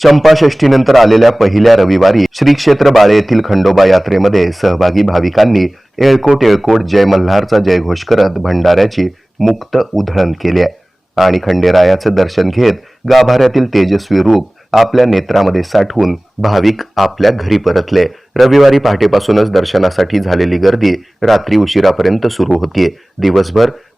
चंपाषष्ठीनंतर आलेल्या पहिल्या रविवारी श्री क्षेत्र बाळे येथील खंडोबा यात्रेमध्ये सहभागी भाविकांनी एळकोट एळकोट जय मल्हारचा जयघोष करत भंडाऱ्याची मुक्त उधळण केली आहे. आणि खंडेरायाचं दर्शन घेत गाभाऱ्यातील तेजस्वी रूप आपल्या नेत्रामध्ये साठवून भाविक आपल्या घरी परतले. रविवारी पहाटेपासूनच दर्शनासाठी झालेली गर्दी रात्री उशिरापर्यंत सुरू होती. दिवसभर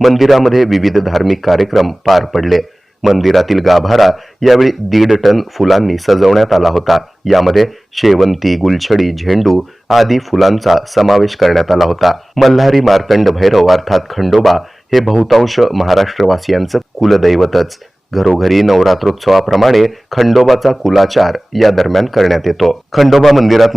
मंदिरामध्ये विविध धार्मिक कार्यक्रम पार पडले. मंदिरातील गाभारा यावेळी दीड टन फुलांनी सजवण्यात आला होता. यामध्ये शेवंती गुलछडी झेंडू आदी फुलांचा समावेश करण्यात आला होता. मल्हारी मार्तंड भैरव अर्थात खंडोबा हे बहुतांश महाराष्ट्रवासियांचं कुलदैवतच. घरोघरी नवरात्रोत्सवाप्रमाणे खंडोबाचा कुलाचार या दरम्यान करण्यात येतो. खंडोबा मंदिरात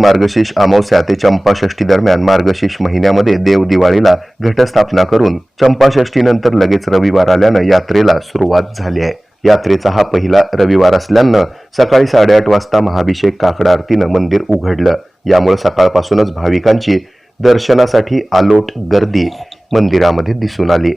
मार्गशीर्ष अमावस्या ते चंपाषष्ठी दरम्यान मार्गशीर्ष महिन्यामध्ये देव दिवाळीला घटस्थापना करून चंपाषष्ठीनंतर लगेच रविवार आल्यानं यात्रेला सुरुवात झाली आहे. यात्रेचा हा पहिला रविवार असल्यानं सकाळी साडेआठ वाजता महाभिषेक काकडा आरतीनं मंदिर उघडलं. यामुळे सकाळपासूनच भाविकांची दर्शनासाठी आलोट गर्दी मंदिरामध्ये दिसून आली.